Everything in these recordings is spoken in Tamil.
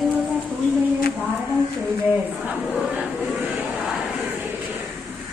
சம்பூர்ண தூய்மையை தாரணம் செய்வேன்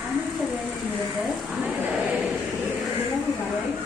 அமிர்த வேலையிலிருந்து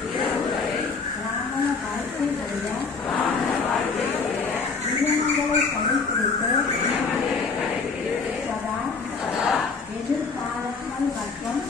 இரவு வரை பிராமண வாழ்க்கையுடைய நியமங்களை கடைபிடித்து சதா எதிர்பாராமல் மற்றும்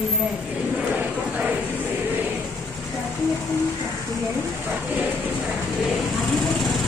Sire. Satya Kim Satye. Ananda Satya.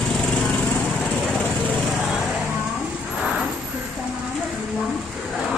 Ram. Ram. Krishnamana Ulam. Ram.